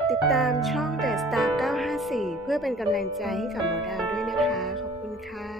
ดติดตามช่อง The Star 954 เพื่อเป็นกำลังใจให้กับหมอดาวด้วยนะคะ ขอบคุณค่ะ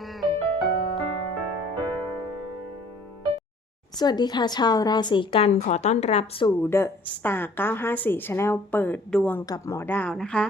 สวัสดีค่ะชาวราศีกันขอต้อนรับสู่ The Star 954 Channel เปิดดวงกับหมอดาวนะคะ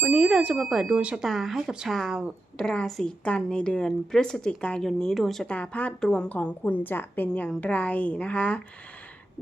วันนี้เราจะมาเปิดดวงชะตาให้กับชาวราศีกันในเดือนพฤศจิกายนนี้ดวงชะตาภาพรวมของคุณจะเป็นอย่างไรนะคะ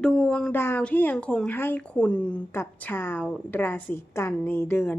ดวงดาวที่ยังคงให้คุณกับชาวราศีกันในเดือน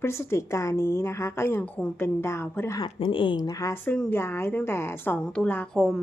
พฤศจิกานนี้นะคะ ก็ยังคงเป็นดาวพฤหัสนั่นเองนะคะ ซึ่งย้ายตั้งแต่ 2 ตุลาคม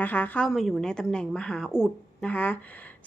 นะคะ เข้ามาอยู่ในตำแหน่งมหาอุดนะคะ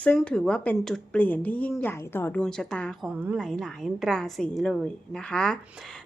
ซึ่งถือว่าเป็นจุดเปลี่ยนที่ยิ่งใหญ่ต่อดวงชะตาของหลาย ๆ ราศีเลยนะคะ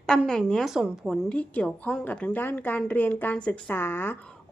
ตำแหน่งนี้ส่งผลที่เกี่ยวข้องกับทางด้านการเรียนการศึกษา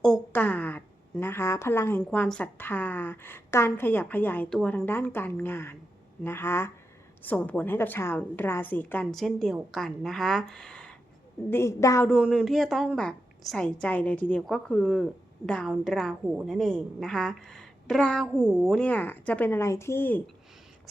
โอกาส นะคะ พลังแห่งความศรัทธา การขยับขยายตัวทางด้านการงานนะคะ ส่งผลให้กับชาวราศีกันเช่นเดียวกันนะคะอีกดาวดวงหนึ่งที่จะต้องแบบใส่ใจเลยทีเดียวก็คือดาวราหูนั่นเองนะคะ ราหูเนี่ยจะเป็นอะไรที่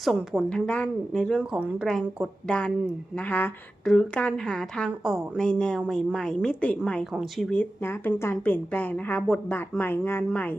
ส่งผลทางด้านในเรื่องของแรงกดดันนะคะ หรือการหาทางออกในแนวใหม่ ๆ มิติใหม่ของชีวิตนะ เป็นการเปลี่ยนแปลงนะคะ บทบาทใหม่งานใหม่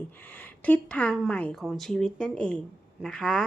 ทิศทางใหม่ของชีวิตนั่นเองนะคะ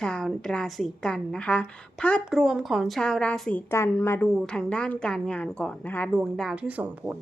ชาวราศีกันนะคะ ภาพรวมของชาวราศีกันมาดูทางด้านการงานก่อนนะคะ ดวงดาวที่ส่งผล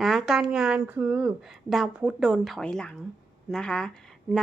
นะการงานคือดาวพุธโดนถอยหลังนะคะ ใน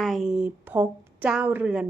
ภพเจ้าเรือน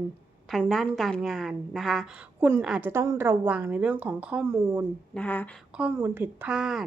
ทางด้านการงานนะคะ คุณอาจจะต้องระวังในเรื่องของข้อมูลนะคะ ข้อมูลผิดพลาด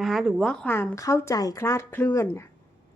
นะคะ หรือว่าความเข้าใจคลาดเคลื่อนน่ะ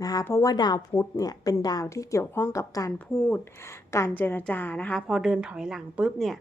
นะคะ เพราะว่าดาวพุธเนี่ยเป็นดาวที่เกี่ยวข้องกับการพูด การเจรจานะคะ พอเดินถอยหลังปุ๊บเนี่ย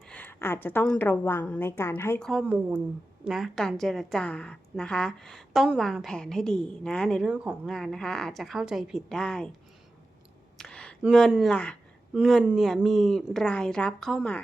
อาจจะต้องระวังในการให้ข้อมูลนะการเจรจานะคะ ต้องวางแผนให้ดีนะในเรื่องของงานนะคะ อาจจะเข้าใจผิดได้ เงินล่ะ เงินเนี่ยมีรายรับเข้ามา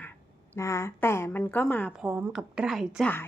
นะแต่มันก็มาพร้อมกับรายจ่าย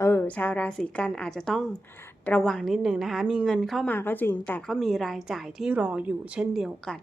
เออชาวราศีกันอาจจะต้องระวังนิดนึงนะคะ มีเงินเข้ามาก็จริง แต่ก็มีรายจ่ายที่รออยู่เช่นเดียวกัน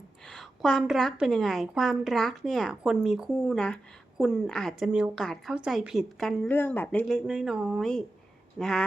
ความรักเป็นยังไง ความรักเนี่ยคนมีคู่นะ คุณอาจจะมีโอกาสเข้าใจผิดกันเรื่องแบบเล็กๆ น้อยๆนะคะ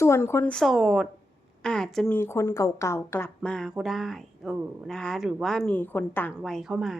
ส่วนคนโสดอาจจะมีคนเก่าๆกลับมาก็ได้ เออนะคะ หรือว่ามีคนต่างวัยเข้ามา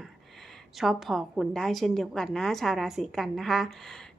ชอบพอคุณได้เช่นเดียวกันนะ ชาวราศีกันนะคะ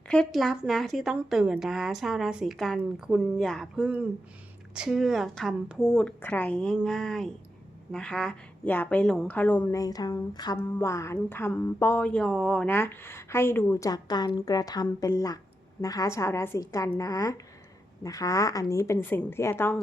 เคล็ดลับนะที่ต้องเตือนนะคะ ชาวราศีกันคุณอย่าพึ่งเชื่อคำพูดใครง่าย ๆนะคะ อย่าไปหลงคารมในทางคำหวานคำป้อยอนะ ให้ดูจากการกระทำเป็นหลักนะคะ ชาวราศีกันนะนะคะ อันนี้เป็นสิ่งที่จะต้อง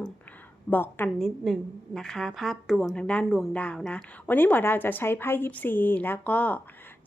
บอกกันนิดหนึ่งนะคะ ภาพรวมทางด้านดวงดาวนะ วันนี้หมอดาวจะใช้ไพ่ยิปซีแล้วก็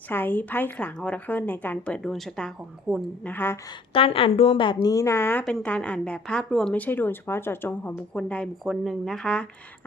ใช้ไพ่ขลังออราเคิลในการเปิดดวงชะตาของคุณนะคะ การอ่านดวงแบบนี้นะ เป็นการอ่านแบบภาพรวมไม่ใช่ดวงเฉพาะเจาะจงของบุคคลใดบุคคลหนึ่งนะคะ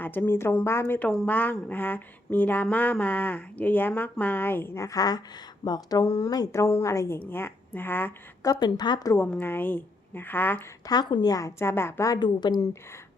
อาจจะมีตรงบ้างไม่ตรงบ้างนะคะ มีดราม่ามาเยอะแยะมากมายนะคะ บอกตรงไม่ตรงอะไรอย่างเงี้ยนะคะ ก็เป็นภาพรวมไงนะคะ ถ้าคุณอยากจะแบบว่าดูเป็น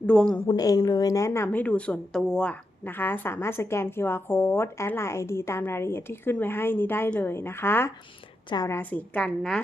ดวงของคุณเองเลยแนะนำให้ดูส่วนตัวนะคะ สามารถสแกน QR code แอดไลน์ ID ตามรายละเอียดที่ขึ้นไว้ให้นี้ได้เลยนะคะชาวราศีกันนะ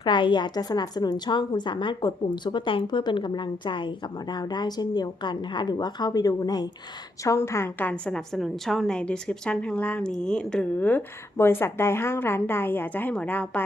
ใครอยากจะสนับสนุนช่องคุณสามารถกดปุ่มซุปเปอร์แตงเพื่อเป็นกำลังใจกับหมอดาวได้เช่นเดียวกันนะคะ หรือว่าเข้าไปดูในช่องทางการสนับสนุนช่องใน description ข้างล่างนี้ หรือบริษัทใดห้างร้านใดอยากจะให้หมอดาวไป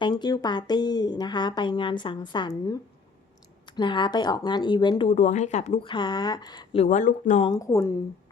thank you party นะคะ ไปงานสังสรรค์ นะคะ ไปออกงานอีเวนต์ดูดวงให้กับลูกค้า หรือว่าลูกน้องคุณ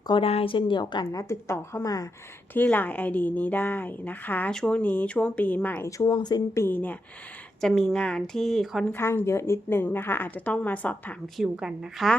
ก็ได้เช่นเดียวกันนะติดต่อเข้ามาที่ Line ID นี้ได้นะคะ ช่วงนี้ช่วงปีใหม่ช่วงสิ้นปีเนี่ยจะมีงานที่ค่อนข้างเยอะนิดนึงนะคะ อาจจะต้องมาสอบถามคิวกันนะคะ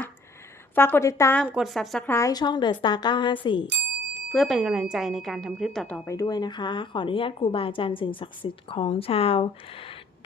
ฝากกดติดตามกด Subscribe ช่อง The Star 954 เพื่อเป็นกำลังใจในการทำคลิปต่อ ๆ ไปด้วยนะคะ ขออนุญาตครูบาอาจารย์สิ่งศักดิ์สิทธิ์ของชาว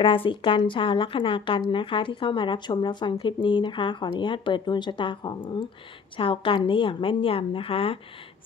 ราศีกันชาวลัคนากันนะคะ ที่เข้ามารับชมรับฟังคลิปนี้นะคะ ขออนุญาตเปิดดวงชะตาของชาวกันได้อย่างแม่นยำนะคะ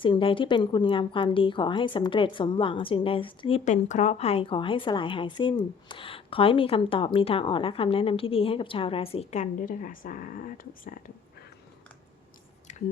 สิ่งใดที่เป็นคุณงามความดีขอให้สำเร็จสมหวัง สิ่งใดที่เป็นเคราะห์ภัยขอให้สลายหายสิ้น ขอให้มีคำตอบมีทางออกและคำแนะนำที่ดีให้กับชาวราศีกันด้วยนะคะสาธุสาธุ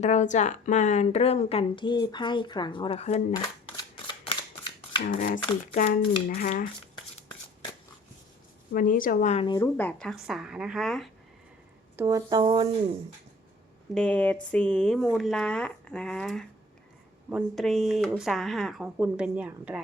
เราจะมาเริ่มกันที่ไพ่ขลังออราเคิลนะชาวราศีกันนะคะ วันนี้จะวางในรูปแบบทักษะนะคะ ตัวตน เดชสีมูลละนะคะมนตรีอุตสาหะของคุณเป็นอย่างไร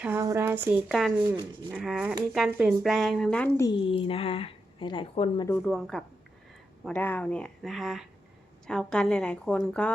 ชาวราศีกันนะคะ มีการเปลี่ยนแปลงทางด้านดีนะคะ หลายๆ คนมาดูดวงกับหมอดาวเนี่ยนะคะ ชาวกันหลาย ๆ คนก็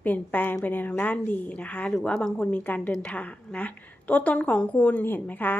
เปลี่ยนแปลงไปในทางด้านดีนะคะ หรือว่าบางคนมีการเดินทางนะ ตัวตนของคุณเห็นไหมคะ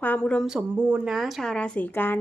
ความอุดมสมบูรณ์นะ ชาวราศีกัน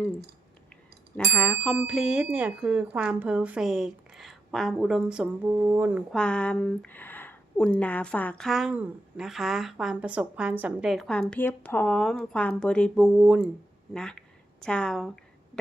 นะคะ complete เนี่ยคือความ perfect ความอุดมสมบูรณ์ ความอุ่นหนาฝาข้างนะคะ ความประสบความสำเร็จ ความเพียบพร้อม ความบริบูรณ์นะ ชาว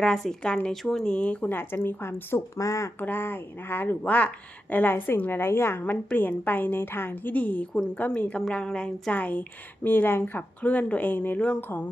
ราศีกันในช่วงนี้คุณอาจจะมีความสุขมากก็ได้นะคะ หรือว่าหลายๆ สิ่งหลาย ๆ อย่างมันเปลี่ยนไปในทางที่ดี คุณก็มีกำลังแรงใจ มีแรงขับเคลื่อนตัวเองในเรื่องของ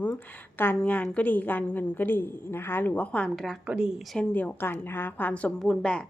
การงานก็ดีการเงินก็ดีนะคะ หรือว่าความรักก็ดี เช่นเดียวกันนะคะ ความสมบูรณ์แบบ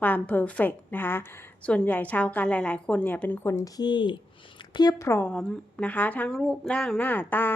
ความเพอร์เฟกนะคะ ส่วนใหญ่ชาวกันหลาย ๆ คนเนี่ยเป็นคนที่เพียบพร้อมนะคะ ทั้งรูปร่างหน้าตา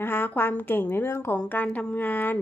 นะคะ ความเก่งในเรื่องของการทำงาน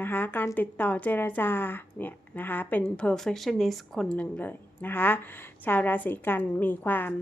นะคะ การติดต่อเจรจาเนี่ยนะคะ เป็น perfectionist คนหนึ่งเลยนะคะ ชาวราศีกันมีความ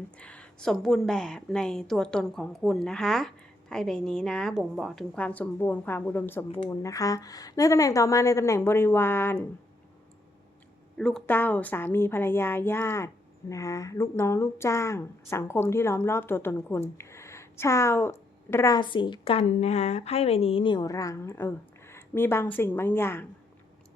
สมบูรณ์แบบในตัวตนของคุณนะคะไพ่ใบนี้นะ บ่งบอกถึงความสมบูรณ์ความอุดมสมบูรณ์นะคะ ในตำแหน่งต่อมาในตำแหน่งบริวาร ลูกเต้าสามีภรรยาญาตินะคะลูกน้องลูกจ้าง สังคมที่ล้อมรอบตัวตนคุณ ชาว ราศีกันนะคะไพ่ใบนี้เหนี่ยวรั้งเออมีบางสิ่งบางอย่าง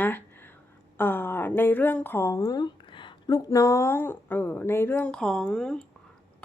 นะเอ่อในเรื่องของลูกน้องเออในเรื่องของ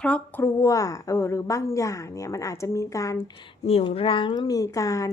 ครอบครัวเออหรือบางอย่างเนี่ยมันอาจจะมีการเหนี่ยวรั้งมีการ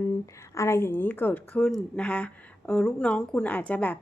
อะไรอย่างนี้เกิดขึ้นนะคะเออลูกน้องคุณอาจจะแบบ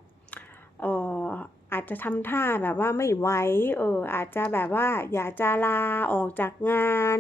เอออาจจะทำท่าแบบว่าไม่ไหวเอออาจจะแบบว่าอยากจะลาออกจากงาน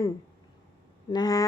นะคะ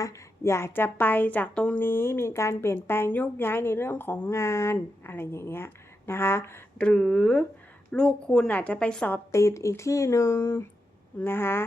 อยากจะไปจากตรงนี้มีการเปลี่ยนแปลงโยกย้ายในเรื่องของงานอะไรอย่างเงี้ยนะคะหรือลูกคุณอาจจะไปสอบติดอีกที่หนึ่งนะคะ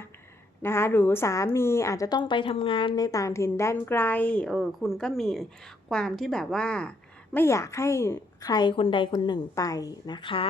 นะคะหรือสามีอาจจะต้องไปทำงานในต่างถิ่นแดนไกลเออคุณก็มีความที่แบบว่า ไม่อยากให้ใครคนใดคนหนึ่งไปนะคะ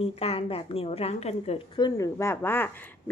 มีการแบบเหนียวรั้งกันเกิดขึ้น หรือแบบว่า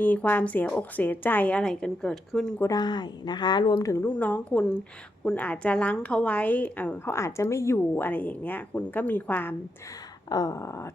มีความเสียอกเสียใจอะไรกันเกิดขึ้นก็ได้นะคะ รวมถึงลูกน้องคุณ คุณอาจจะลังเขาไว้เเขาอาจจะไม่อยู่อะไรอย่างเงี้ย คุณก็มีความ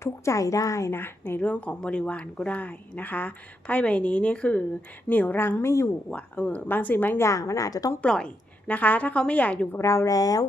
ทุกข์ใจได้นะในเรื่องของบริวารก็ได้นะคะไพ่ใบนี้เนี่ยคือเหนี่ยวรั้งไม่อยู่อะเออบางสิ่งบางอย่างมันอาจจะต้องปล่อยนะคะ ถ้าเขาไม่อยากอยู่กับเราแล้ว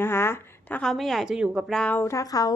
นะคะ ถ้าเขาไม่อยากจะอยู่กับเรา ถ้าเขา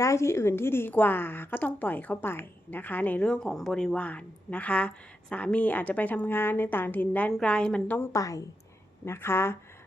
ได้ที่อื่นที่ดีกว่าก็ต้องปล่อยเข้าไปนะคะ ในเรื่องของบริวารนะคะ สามีอาจจะไปทำงานในต่างถิ่นแดนไกลมันต้องไปนะคะ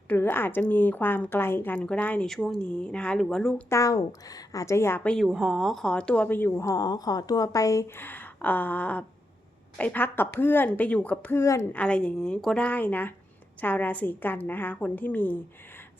หรืออาจจะมีความไกลกันก็ได้ในช่วงนี้นะคะ หรือว่าลูกเต้า อาจจะอยากไปอยู่หอ ขอตัวไปอยู่หอ ขอตัวไปไปพักกับเพื่อนไปอยู่กับเพื่อนอะไรอย่างนี้ก็ได้นะ ชาวราศีกันนะคะ คนที่มี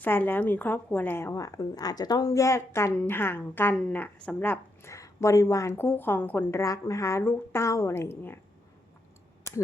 แฟนแล้วมีครอบครัวแล้วอะเอออาจจะต้องแยกกันห่างกันน่ะสำหรับบริวารคู่ครองคนรักนะคะ ลูกเต้าอะไรอย่างเงี้ย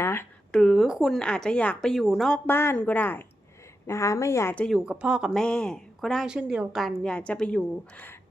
นะหรือคุณอาจจะอยากไปอยู่นอกบ้านก็ได้นะคะ ไม่อยากจะอยู่กับพ่อกับแม่ ก็ได้เช่นเดียวกัน อยากจะไปอยู่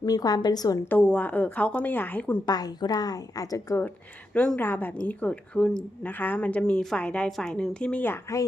มีความเป็นส่วนตัว เออเขาก็ไม่อยากให้คุณไปก็ได้ อาจจะเกิดเรื่องราวแบบนี้เกิดขึ้นนะคะ มันจะมีฝ่ายใดฝ่ายหนึ่งที่ไม่อยากให้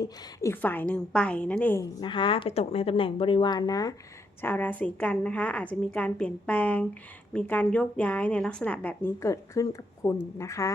อีกฝ่ายหนึ่งไปนั่นเองนะคะ ไปตกในตำแหน่งบริวารนนะ ชาวราศีกันนะคะ อาจจะมีการเปลี่ยนแปลง มีการโยกย้ายในลักษณะแบบนี้เกิดขึ้นกับคุณนะคะ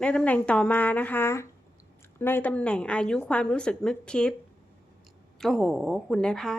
ในตำแหน่งต่อมานะคะ ในตำแหน่งอายุความรู้สึกนึกคิด โอ้โห คุณได้ไพ่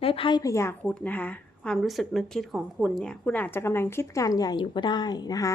ได้ไพ่พยาคุดนะคะ ความรู้สึกนึกคิดของคุณเนี่ย คุณอาจจะกำลังคิดการใหญ่อยู่ก็ได้นะคะ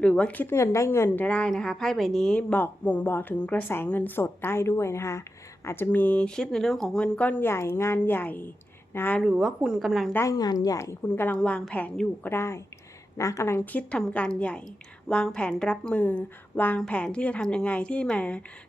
หรือว่าคิดเงินได้เงินได้นะคะไพ่ใบนี้บอกบ่งบอกถึงกระแสเงินสดได้ด้วยนะคะ อาจจะมีคิดในเรื่องของเงินก้อนใหญ่งานใหญ่นะคะหรือว่าคุณกำลังได้งานใหญ่ คุณกำลังวางแผนอยู่ก็ได้นะกำลังคิดทำการใหญ่ วางแผนรับมือ วางแผนที่จะทำยังไงที่มา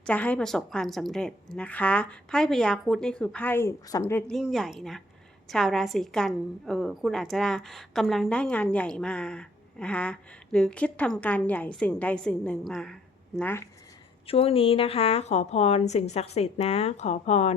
จะให้ประสบความสำเร็จนะคะไพ่พยาคุดนี่คือไพ่สำเร็จยิ่งใหญ่นะ ชาวราศีกัน เออคุณอาจจะกำลังได้งานใหญ่มานะคะหรือคิดทำการใหญ่สิ่งใดสิ่งหนึ่งมานะช่วงนี้นะคะขอพรสิ่งศักดิ์สิทธิ์นะ ขอพร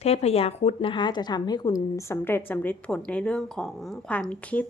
เทพยาคุดนะคะ จะทำให้คุณสำเร็จสำเร็จผลในเรื่องของความคิด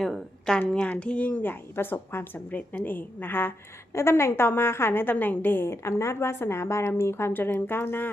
ออการงานที่ยิ่งใหญ่ประสบความสำเร็จนั่นเองนะคะในตำแหน่งต่อมาค่ะในตำแหน่งเดชอำนาจวาสนาบารมีความเจริญก้าวหน้า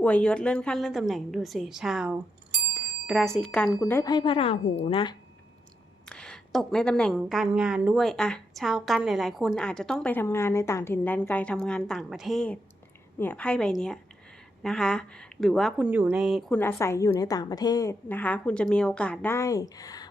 อวยยศเลื่อนขั้นเลื่อนตำแหน่งดูสิชาว ราศีกันคุณได้ไพ่พระราหูนะตกในตำแหน่งการงานด้วยอะชาวกันหลาย ๆ คนอาจจะต้องไปทำงานในต่างถิ่นแดนไกลทำงานต่างประเทศ เนี่ยไพ่ใบนี้นะคะ หรือว่าคุณอยู่ในคุณอาศัยอยู่ในต่างประเทศนะคะ คุณจะมีโอกาสได้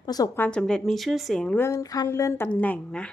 ประสบความสำเร็จมีชื่อเสียงเลื่อนขั้นเลื่อนตำแหน่งนะ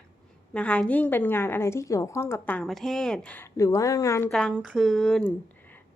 นะคะ ยิ่งเป็นงานอะไรที่เกี่ยวข้องกับต่างประเทศ หรือว่างานกลางคืน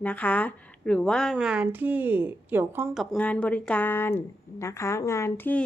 นะคะ หรือว่างานที่เกี่ยวข้องกับงานบริการนะคะ งานที่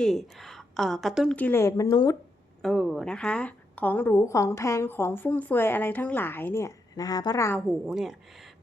กระตุ้นกิเลสมนุษย์เออนะคะ ของหรูของแพงของฟุ่มเฟือยอะไรทั้งหลายเนี่ยนะคะพระราหูเนี่ย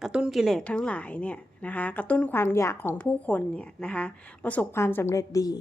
กระตุ้นกิเลสทั้งหลายเนี่ยนะคะกระตุ้นความอยากของผู้คนเนี่ยนะคะประสบความสำเร็จดี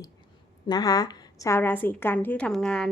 นะคะชาวราศีกันที่ทำงาน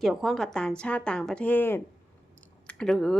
เกี่ยวข้องกับต่างชาติต่างประเทศ หรือ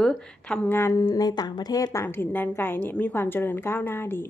ทำงานในต่างประเทศต่างถิ่นแดนไกลเนี่ยมีความเจริญก้าวหน้าดี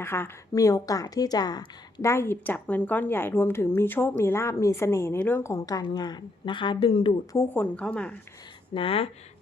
นะคะ มีโอกาสที่จะได้หยิบจับเงินก้อนใหญ่รวมถึงมีโชค มีลาบมีเสน่ห์ในเรื่องของการงานนะคะ ดึงดูดผู้คนเข้ามานะ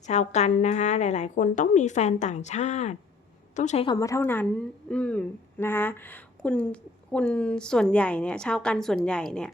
ชาวกันนะคะ หลาย ๆ คนต้องมีแฟนต่างชาติ ต้องใช้คำว่าเท่านั้น อืมนะคะ คุณคุณส่วนใหญ่เนี่ย ชาวกันส่วนใหญ่เนี่ย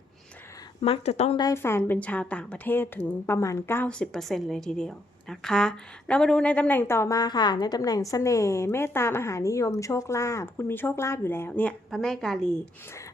มักจะต้องได้แฟนเป็นชาวต่างประเทศถึงประมาณ 90%เลยทีเดียว นะคะ เรามาดูในตำแหน่งต่อมาค่ะ ในตำแหน่งเสน่ห์เมตตามหานิยมโชคลาภคุณมีโชคลาภอยู่แล้วเนี่ยพระแม่กาลี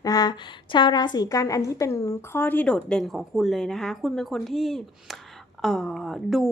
นะคะชาวราศีกันอันที่เป็นข้อที่โดดเด่นของคุณเลยนะคะ คุณเป็นคนที่ดู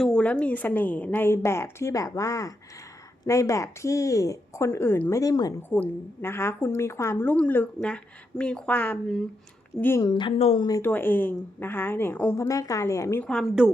ดูแล้วมีเสน่ห์ในแบบที่แบบว่าในแบบที่คนอื่นไม่ได้เหมือนคุณนะคะ คุณมีความลุ่มลึกนะ มีความหยิ่งทะนงในตัวเองนะคะเนี่ยองค์พระแม่กาเลยมีความดุ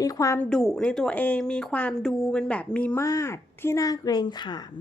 มีความดุในตัวเอง มีความดูเป็นแบบมีมาดที่น่าเกรงขาม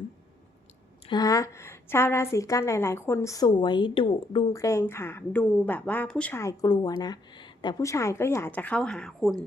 นะคะชาวราศีกันหลาย ๆ คนสวยดุดูเกรงขามดูแบบว่าผู้ชายกลัวนะ แต่ผู้ชายก็อยากจะเข้าหาคุณ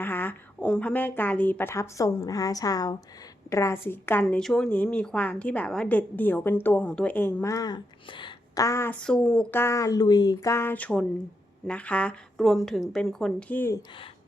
นะคะ องค์พระแม่กาลีประทับทรงนะคะ ชาวราศีกันในช่วงนี้มีความที่แบบว่าเด็ดเดี่ยวเป็นตัวของตัวเองมาก กล้าสู้กล้าลุยกล้าชนนะคะ รวมถึงเป็นคนที่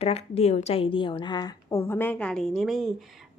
รักเดียวใจเดียวนะคะ องค์พระแม่กาลีนี่ไม่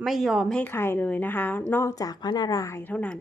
ไม่ยอมให้ใครเลยนะคะ นอกจากพระนารายณ์เท่านั้น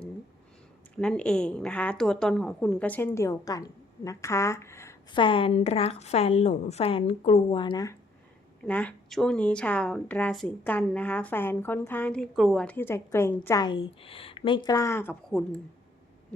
นั่นเองนะคะ ตัวตนของคุณก็เช่นเดียวกันนะคะ แฟนรักแฟนหลงแฟนกลัวนะนะช่วงนี้ชาวราศีกันนะคะ แฟนค่อนข้างที่กลัวที่จะเกรงใจ ไม่กล้ากับคุณ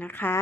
นะคะ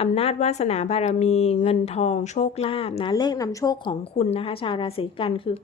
อำนาจวาสนาบารมีเงินทองโชคลาภนะเลขนำโชคของคุณนะคะ ชาวราศีกันคือ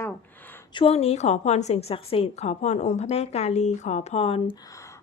9229 ช่วงนี้ขอพรสิ่งศักดิ์สิทธิ์ขอพรองค์พระแม่กาลี ขอพร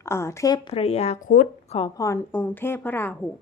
เเทพพระยาคุดขอพรองค์เทพพระราหู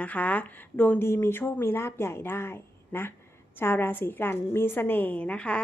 นะคะ ดวงดีมีโชคมีลาบใหญ่ได้นะชาวราศีกันมีเสน่ห์นะคะ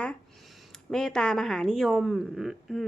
เมตตามหานิยม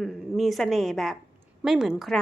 มมีเสน่ห์แบบไม่เหมือนใคร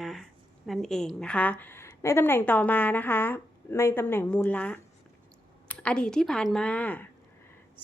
นะ นั่นเองนะคะ ในตำแหน่งต่อมานะคะ ในตำแหน่งมูลละ อดีตที่ผ่านมา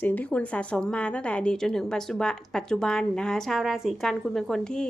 สิ่งที่คุณสะสมมาตั้งแต่อดีตจนถึงปัจจุบันปัจจุบันนะคะชาวราศีกันคุณเป็นคนที่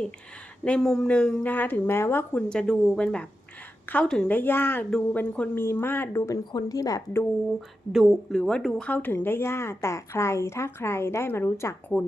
ในมุมหนึ่งนะคะถึงแม้ว่าคุณจะดูเป็นแบบเข้าถึงได้ยากดูเป็นคนมีมาดดูเป็นคนที่แบบดูดุหรือว่าดูเข้าถึงได้ยาก แต่ใครถ้าใครได้มารู้จักคุณ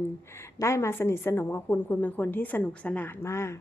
ได้มาสนิทสนมกับคุณคุณเป็นคนที่สนุกสนานมาก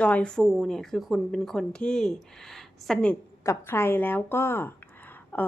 จอยฟูเนี่ยคือคุณเป็นคนที่สนิทกับใครแล้วก็เ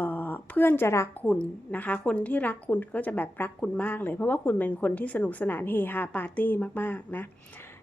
เพื่อนจะรักคุณนะคะ คนที่รักคุณก็จะแบบรักคุณมากเลย เพราะว่าคุณเป็นคนที่สนุกสนานเฮฮาปาร์ตี้มากๆนะ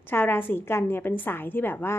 ชาวราศีกันเนี่ยเป็นสายที่แบบว่า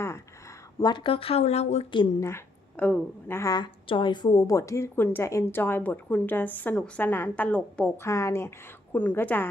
วัดก็เข้าเล่าก็กินนะเออนะคะจอยฟูบทที่คุณจะเอนจอยบทคุณจะสนุกสนานตลกโปกฮาเนี่ย คุณก็จะ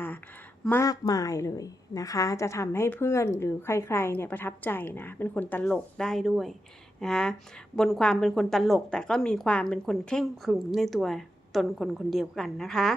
มากมายเลยนะคะ จะทำให้เพื่อนหรือใครๆเนี่ยประทับใจนะ เป็นคนตลกได้ด้วยนะคะบนความเป็นคนตลกแต่ก็มีความเป็นคนเข่งขรึมในตัวตนคนคนเดียวกันนะคะ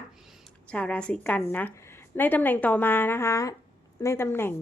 ชาวราศีกันนะ ในตำแหน่งต่อมานะคะ ในตำแหน่ง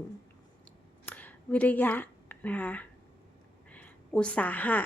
วิริยะนะคะ อุตสาหะ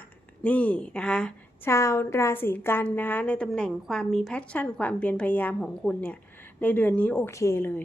นี่นะคะชาวราศีกันนะคะในตำแหน่งความมีแพชชั่น ความเพียรพยายามของคุณเนี่ยในเดือนนี้โอเคเลย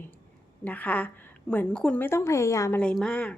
นะคะ เหมือนคุณไม่ต้องพยายามอะไรมาก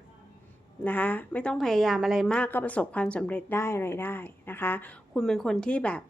นะคะไม่ต้องพยายามอะไรมากก็ประสบความสำเร็จได้อะไรได้นะคะ คุณเป็นคนที่แบบ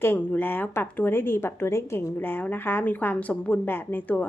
เก่งอยู่แล้ว ปรับตัวได้ดี ปรับตัวได้เก่งอยู่แล้วนะคะ มีความสมบูรณ์แบบในตัว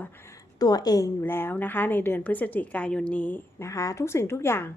ตัวเองอยู่แล้วนะคะ ในเดือนพฤศจิกายนนี้นะคะ ทุกสิ่งทุกอย่าง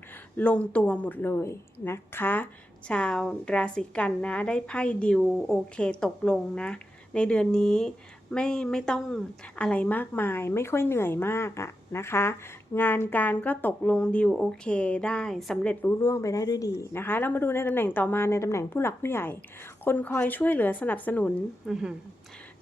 ลงตัวหมดเลยนะคะ ชาวราศีกันนะได้ไพ่ดิวโอเคตกลงนะในเดือนนี้ ไม่ไม่ต้องอะไรมากมาย ไม่ค่อยเหนื่อยมากอะนะคะ งานการก็ตกลงดิวโอเคได้สำเร็จรุ่ร่วงไปได้ด้วยดีนะคะ เรามาดูในตำแหน่งต่อมาในตำแหน่งผู้หลักผู้ใหญ่ คนคอยช่วยเหลือสนับสนุน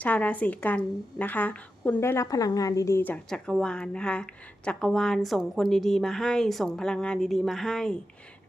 ชาวราศีกันนะคะ คุณได้รับพลังงานดีๆ จากจักรวาลนะคะ จักรวาลส่งคนดีๆ มาให้ ส่งพลังงานดีๆ มาให้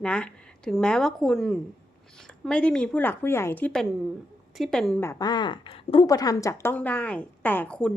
นะ ถึงแม้ว่าคุณไม่ได้มีผู้หลักผู้ใหญ่ที่เป็น ที่เป็นแบบว่ารูปธรรมจับต้องได้ แต่คุณ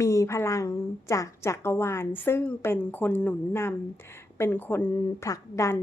มีพลังจากจักรวาล ซึ่งเป็นคนหนุนนำเป็นคนผลักดัน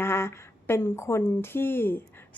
นะคะเป็นคนที่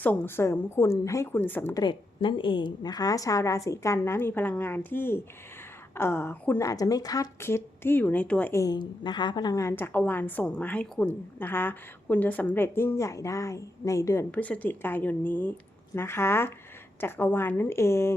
ส่งเสริมคุณให้คุณสำเร็จนั่นเองนะคะ ชาวราศีกันนะมีพลังงานที่คุณอาจจะไม่คาดคิดที่อยู่ในตัวเองนะคะ พลังงานจักรวาลส่งมาให้คุณนะคะ คุณจะสำเร็จยิ่งใหญ่ได้ในเดือนพฤศจิกายนนี้นะคะ จักรวาลนั่นเอง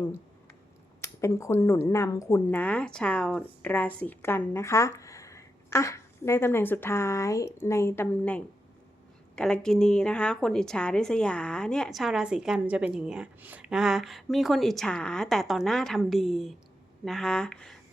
เป็นคนหนุนนำคุณนะ ชาวราศีกันนะคะอะในตำแหน่งสุดท้ายในตำแหน่งกาลกินีนะคะ คนอิจฉาริษยาเนี่ยชาวราศีกันมันจะเป็นอย่างเงี้ยนะคะ มีคนอิจฉาแต่ต่อหน้าทำดีนะคะ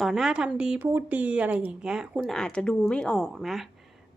ต่อหน้าทำดีพูดดีอะไรอย่างเงี้ย คุณอาจจะดูไม่ออกนะ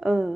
เออ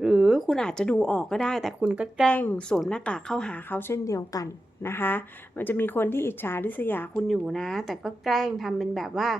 หรือคุณอาจจะดูออกก็ได้ แต่คุณก็แกล้งสวมหน้ากากเข้าหาเขาเช่นเดียวกัน นะคะ มันจะมีคนที่อิจฉาริษยาคุณอยู่นะ แต่ก็แกล้งทำเป็นแบบว่า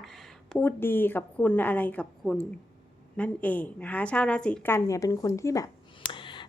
พูดดีกับคุณอะไรกับคุณนั่นเองนะคะ ชาวราศีกันเนี่ยเป็นคนที่แบบ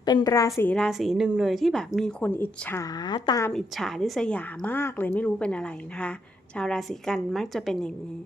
เป็นราศีราศีหนึ่งเลยที่แบบมีคนอิจฉาตามอิจฉาริษยามากเลยไม่รู้เป็นอะไรนะคะ ชาวราศีกันมักจะเป็นอย่างนี้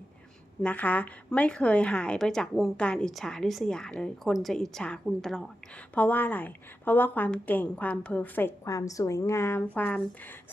นะคะ ไม่เคยหายไปจากวงการอิจฉาริษยาเลย คนจะอิจฉาคุณตลอด เพราะว่าอะไร เพราะว่าความเก่งความเพอร์เฟกความสวยงาม ความ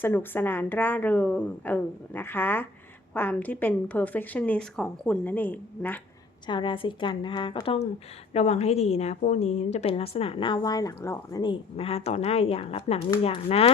สนุกสนานร่าเริงเออนะคะ ความที่เป็น perfectionist ของคุณนั่นเองนะชาวราศีกันนะคะ ก็ต้องระวังให้ดีนะ พวกนี้จะเป็นลักษณะหน้าไหว้หลังหลอกนั่นเองนะคะ ต่อหน้าอีกอย่างรับหลังอีกอย่างนะ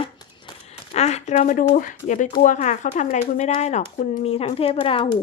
อะเรามาดูอย่าไปกลัวค่ะ เขาทำอะไรคุณไม่ได้หรอก คุณมีทั้งเทพราหู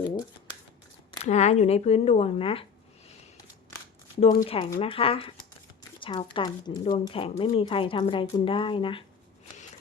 นะคะอยู่ในพื้นดวงนะ ดวงแข็งนะคะ ชาวกันดวงแข็งไม่มีใครทำอะไรคุณได้นะ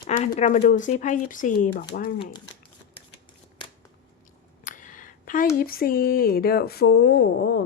อะเรามาดูซิไพ่ยิปซีบอกว่าไงไพ่ยิปซีเดอะฟู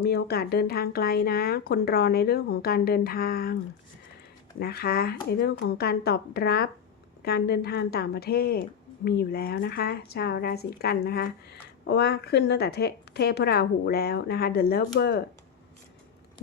มีโอกาสเดินทางไกลนะ คนรอในเรื่องของการเดินทางนะคะ ในเรื่องของการตอบรับการเดินทางต่างประเทศมีอยู่แล้วนะคะ ชาวราศีกันนะคะ เพราะว่าขึ้นตั้งแต่เทเทพราหูแล้วนะคะ The Lover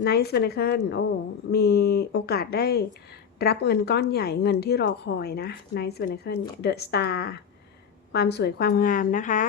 Nice Pentacle โอ้ มีโอกาสได้รับเงินก้อนใหญ่เงินที่รอคอยนะ Nice Pentacle เนี่ย The Star ความสวยความงามนะคะ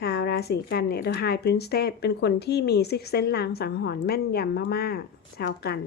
ชาวราศีกันเนี่ย The High Priestess เป็นคนที่มีซิกเซนลางสังหรณ์แม่นยำมากๆ ชาวกัน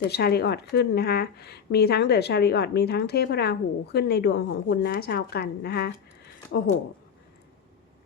The Chariot ขึ้นนะคะ มีทั้ง The Chariot มีทั้งเทพราหูขึ้นในดวงของคุณนะชาวกันนะคะ โอ้โห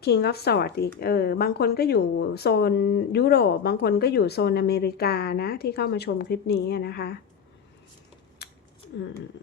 King of Swords อีก เออ บางคนก็อยู่โซนยุโรป บางคนก็อยู่โซนอเมริกานะ ที่เข้ามาชมคลิปนี้นะคะ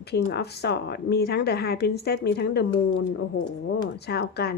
King of Swords มีทั้ง The High Priestess มีทั้ง The Moon โอ้โห ชาวกัน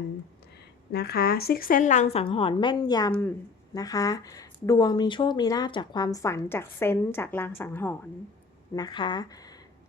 นะคะ Six Sense ลางสังหรณ์แม่นยำนะคะ ดวงมีโชค มีลาบจากความฝันจากเซนส์จากลางสังหรณ์นะคะ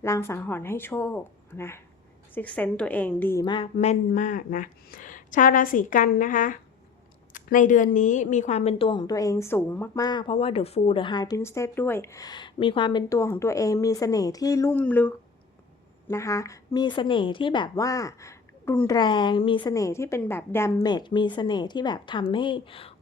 ลางสังหรณ์ให้โชคนะซิกเซนตัวเองดีมากแม่นมากนะ ชาวราศีกันนะคะ ในเดือนนี้มีความเป็นตัวของตัวเองสูงมากๆ เพราะว่า The Fool The High Priestess ด้วย มีความเป็นตัวของตัวเองมีเสน่ห์ที่ลุ่มลึกนะคะ มีเสน่ห์ที่แบบว่ารุนแรงมีเสน่ห์ที่เป็นแบบ damage มีเสน่ห์ที่แบบทำให้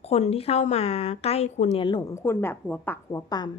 คนที่เข้ามาใกล้คุณเนี่ยหลงคุณแบบหัวปักหัวปั๊ม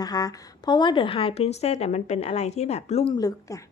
นะคะ เพราะว่า The High Priestess แต่มันเป็นอะไรที่แบบลุ่มลึกอะ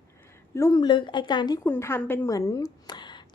ลุ่มลึกไอการที่คุณทำเป็นเหมือน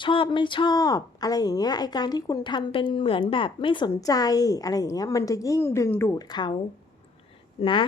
ชอบไม่ชอบ อะไรอย่างเงี้ยไอการที่คุณทำเป็นเหมือนแบบไม่สนใจอะไรอย่างเงี้ยมันจะยิ่งดึงดูดเขานะ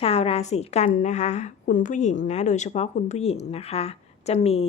ชาวราศีกันนะคะ คุณผู้หญิงนะ โดยเฉพาะคุณผู้หญิงนะคะ จะมี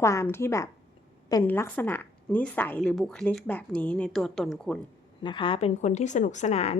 ความที่แบบเป็นลักษณะนิสัยหรือบุคลิกแบบนี้ในตัวตนคุณนะคะ เป็นคนที่สนุกสนาน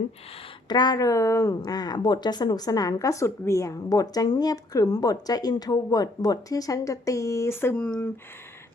ร่าเริงอ่าบทจะสนุกสนานก็สุดเหวี่ยง บทจะเงียบขรึม บทจะ introvert บทที่ฉันจะตีซึม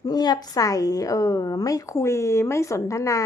เงียบใส่เออไม่คุยไม่สนทนา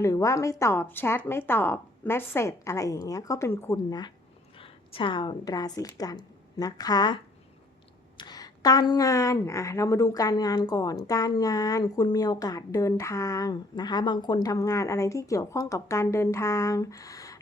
หรือว่าไม่ตอบแชทไม่ตอบแมสเซจอะไรอย่างเงี้ยก็เป็นคุณนะ ชาวราศีกันนะคะ การงานอะเรามาดูการงานก่อน การงานคุณมีโอกาสเดินทางนะคะ บางคนทำงานอะไรที่เกี่ยวข้องกับการเดินทาง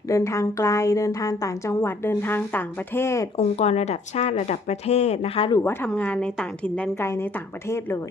เดินทางไกลเดินทางต่างจังหวัดเดินทางต่างประเทศ องค์กรระดับชาติระดับประเทศนะคะ หรือว่าทำงานในต่างถิ่นแดนไกลในต่างประเทศเลย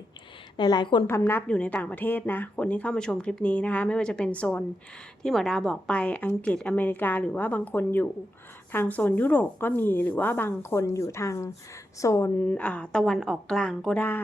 หลาย ๆ คนพำนับอยู่ในต่างประเทศนะ คนที่เข้ามาชมคลิปนี้นะคะ ไม่ว่าจะเป็นโซนที่หมอดาบอกไปอังกฤษอเมริกา หรือว่าบางคนอยู่ทางโซนยุโรปก็มีหรือว่าบางคนอยู่ทางโซนตะวันออกกลางก็ได้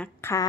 นะคะ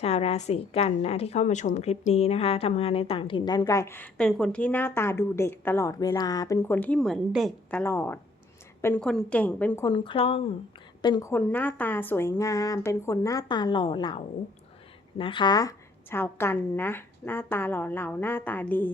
ชาวราศีกันนะที่เข้ามาชมคลิปนี้นะคะทำงานในต่างถิ่นแดนไกล เป็นคนที่หน้าตาดูเด็กตลอดเวลา เป็นคนที่เหมือนเด็กตลอด เป็นคนเก่งเป็นคนคล่อง เป็นคนหน้าตาสวยงาม เป็นคนหน้าตาหล่อเหลานะคะ ชาวกันนะ หน้าตาหล่อเหลาหน้าตาดี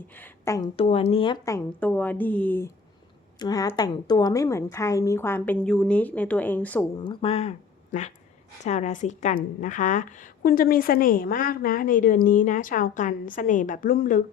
แต่งตัวเนี้ยบแต่งตัวดีนะคะแต่งตัวไม่เหมือนใครมีความเป็นยูนิคในตัวเองสูงมากๆนะชาวราศีกันนะคะ คุณจะมีเสน่ห์มากนะ ในเดือนนี้นะ ชาวกันเสน่ห์แบบลุ่มลึก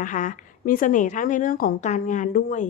นะคะ มีเสน่ห์ทั้งในเรื่องของการงานด้วย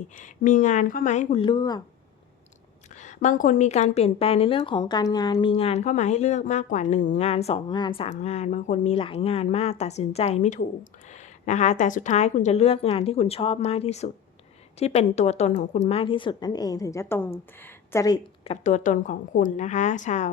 มีงานเข้ามาให้คุณเลือก บางคนมีการเปลี่ยนแปลงในเรื่องของการงานมีงานเข้ามาให้เลือกมากกว่า 1 งาน 2 งาน 3 งาน บางคนมีหลายงานมากตัดสินใจไม่ถูกนะคะ แต่สุดท้ายคุณจะเลือกงานที่คุณชอบมากที่สุด ที่เป็นตัวตนของคุณมากที่สุดนั่นเองถึงจะตรงจริตกับตัวตนของคุณนะคะ ชาว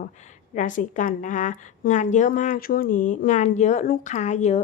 ราศีกันนะคะ งานเยอะมากช่วงนี้ งานเยอะลูกค้าเยอะ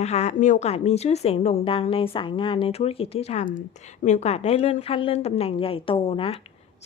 นะคะมีโอกาสมีชื่อเสียงโด่งดังในสายงานในธุรกิจที่ทำมีโอกาสได้เลื่อนขั้นเลื่อนตำแหน่งใหญ่โตนะ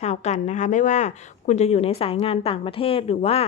ชาวกันนะคะ ไม่ว่าคุณจะอยู่ในสายงานต่างประเทศหรือว่า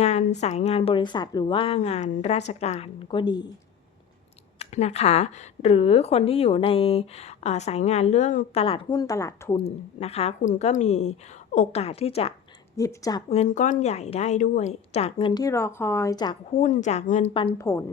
งานสายงานบริษัทหรือว่างานราชการก็ดีนะคะ หรือคนที่อยู่ในสายงานเรื่องตลาดหุ้นตลาดทุนนะคะ คุณก็มีโอกาสที่จะหยิบจับเงินก้อนใหญ่ได้ด้วย จากเงินที่รอคอยจากหุ้นจากเงินปันผล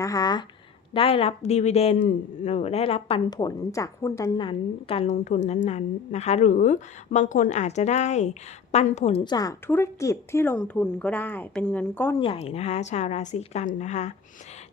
นะคะ ได้รับดีเวเดนหรือได้รับปันผลจากหุ้นนั้นๆ การลงทุนนั้นๆนะคะ หรือบางคนอาจจะได้ปันผลจากธุรกิจที่ลงทุนก็ได้ เป็นเงินก้อนใหญ่นะคะ ชาวราศีกันนะคะ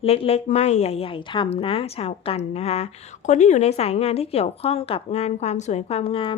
เล็กๆ ไม่ใหญ่ ๆทำนะ ชาวกันนะคะ คนที่อยู่ในสายงานที่เกี่ยวข้องกับงานความสวยความงาม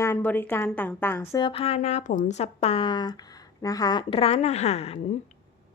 งานบริการต่างๆ เสื้อผ้าหน้าผมสปานะคะ ร้านอาหาร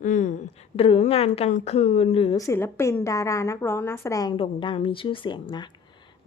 อืมหรืองานกลางคืนหรือศิลปินดารานักร้องนักแสดงโด่งดังมีชื่อเสียงนะ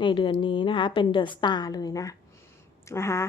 ในเดือนนี้นะคะ เป็นเดอะสตาร์เลยนะนะคะ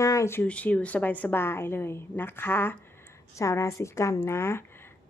ง่ายๆ ชิวๆสบายๆ เลยนะคะ ชาวราศีกันนะ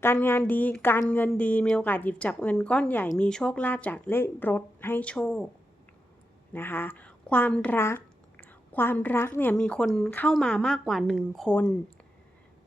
การงานดีการเงินดีมีโอกาสหยิบจับเงินก้อนใหญ่มีโชคลาภจากเลขรถให้โชคนะคะ ความรัก ความรักเนี่ยมีคนเข้ามามากกว่าหนึ่งคน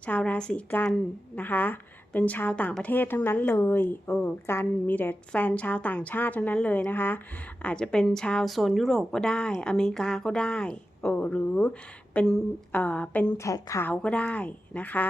ชาวราศีกันนะคะ เป็นชาวต่างประเทศทั้งนั้นเลยเออกันมีแต่แฟนชาวต่างชาติทั้งนั้นเลยนะคะ อาจจะเป็นชาวโซนยุโรปก็ได้ อเมริกาก็ได้เออหรือเป็นเอ่อเป็นแขกขาวก็ได้นะคะ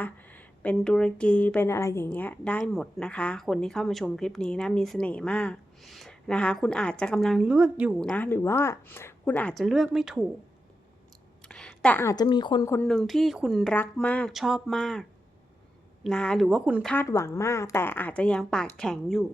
เป็นตุรกีเป็นอะไรอย่างเงี้ยได้หมดนะคะ คนที่เข้ามาชมคลิปนี้นะมีเสน่ห์มากนะคะ คุณอาจจะกำลังเลือกอยู่นะ หรือว่าคุณอาจจะเลือกไม่ถูก แต่อาจจะมีคนคนหนึ่งที่คุณรักมากชอบมากนะหรือว่าคุณคาดหวังมาก แต่อาจจะยังปากแข็งอยู่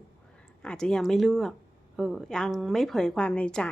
อาจจะยังไม่เลือกเออยังไม่เผยความในใจ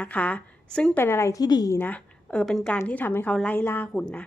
นะคะ ซึ่งเป็นอะไรที่ดีนะเออเป็นการที่ทำให้เขาไล่ล่าคุณนะ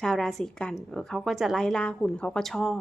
ชาวราศีกันเออเขาก็จะไล่ล่าคุณเขาก็ชอบ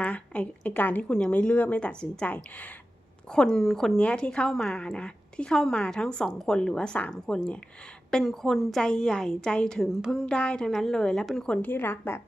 นะไอไอการที่คุณยังไม่เลือกไม่ตัดสินใจ คนคนนี้ที่เข้ามานะ ที่เข้ามาทั้งสองคนหรือว่าสามคนเนี่ย เป็นคนใจใหญ่ใจถึงพึ่งได้ทั้งนั้นเลย และเป็นคนที่รักแบบ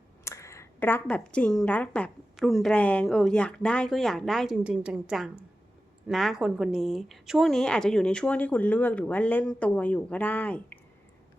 รักแบบจริง รักแบบรุนแรงเอออยากได้ก็อยากได้จริง ๆ จังๆนะคนคนนี้ ช่วงนี้อาจจะอยู่ในช่วงที่คุณเลือกหรือว่าเล่นตัวอยู่ก็ได้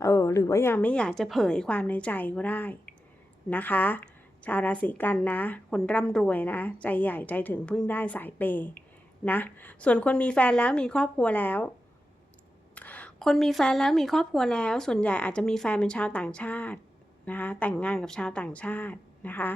เออหรือว่ายังไม่อยากจะเผยความในใจก็ได้นะคะ ชาวราศีกันนะ คนร่ำรวยนะ ใจใหญ่ใจถึงพึ่งได้สายเปย นะ ส่วนคนมีแฟนแล้วมีครอบครัวแล้ว คนมีแฟนแล้วมีครอบครัวแล้ว ส่วนใหญ่อาจจะมีแฟนเป็นชาวต่างชาตินะคะแต่งงานกับชาวต่างชาตินะคะ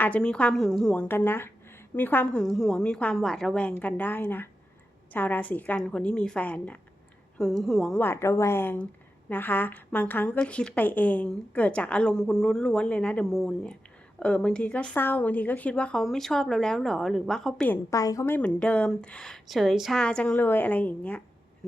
อาจจะมีความหึงหวงกันนะ มีความหึงหวง มีความหวาดระแวงกันได้นะ ชาวราศีกันคนที่มีแฟนน่ะหึงหวงหวาดระแวงนะคะ บางครั้งก็คิดไปเอง เกิดจากอารมณ์คุณล้วนๆเลยนะเดอะมูนเนี่ย เออบางทีก็เศร้าบางทีก็คิดว่าเขาไม่ชอบเราแล้วหรอ หรือว่าเขาเปลี่ยนไปเขาไม่เหมือนเดิม เฉยชาจังเลยอะไรอย่างเงี้ย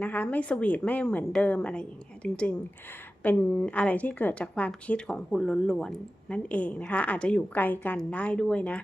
นะคะ ไม่สวีทไม่เหมือนเดิมอะไรอย่างเงี้ยจริง ๆ เป็นอะไรที่เกิดจากความคิดของคุณล้วนๆนั่นเองนะคะ อาจจะอยู่ไกลกันได้ด้วยนะ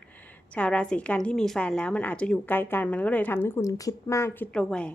ชาวราศีกันที่มีแฟนแล้วมันอาจจะอยู่ไกลกันมันก็เลยทำให้คุณคิดมากคิดระแวง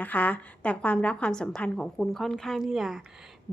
นะคะ แต่ความรักความสัมพันธ์ของคุณค่อนข้างที่จะ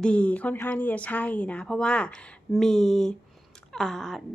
ดีค่อนข้างที่จะใช่นะ เพราะว่ามี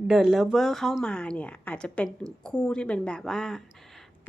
เดินเลเวอร์เข้ามาเนี่ยอาจจะเป็นคู่ที่เป็นแบบว่า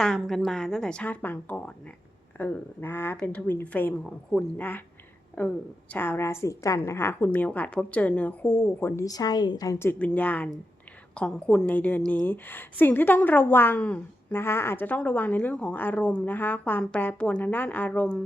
ตามกันมาตั้งแต่ชาติปางก่อนนะเออนะคะเป็นทวินเฟรมของคุณนะเออชาวราศีกันนะคะ คุณมีโอกาสพบเจอเนื้อคู่คนที่ใช่ทางจิตวิญญาณของคุณในเดือนนี้ สิ่งที่ต้องระวังนะคะ อาจจะต้องระวังในเรื่องของอารมณ์นะคะ ความแปรปรวนทางด้านอารมณ์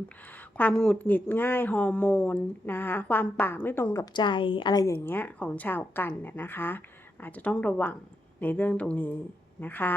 ความหงุดหงิดง่ายฮอร์โมนนะคะความปากไม่ตรงกับใจอะไรอย่างเงี้ยของชาวกันเนี่ยนะคะ อาจจะต้องระวังในเรื่องตรงนี้นะคะ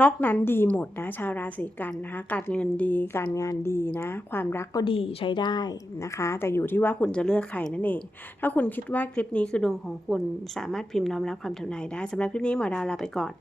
นอกนั้นดีหมดนะชาวราศีกันนะคะการเงินดีการงานดีนะ ความรักก็ดีใช้ได้นะคะ แต่อยู่ที่ว่าคุณจะเลือกใครนั่นเอง ถ้าคุณคิดว่าคลิปนี้คือดวงของคุณสามารถพิมพ์น้อมรับความทำนายได้สำหรับคลิปนี้หมอดาวลาไปก่อน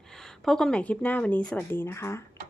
พบกันใหม่คลิปหน้าวันนี้สวัสดีนะคะ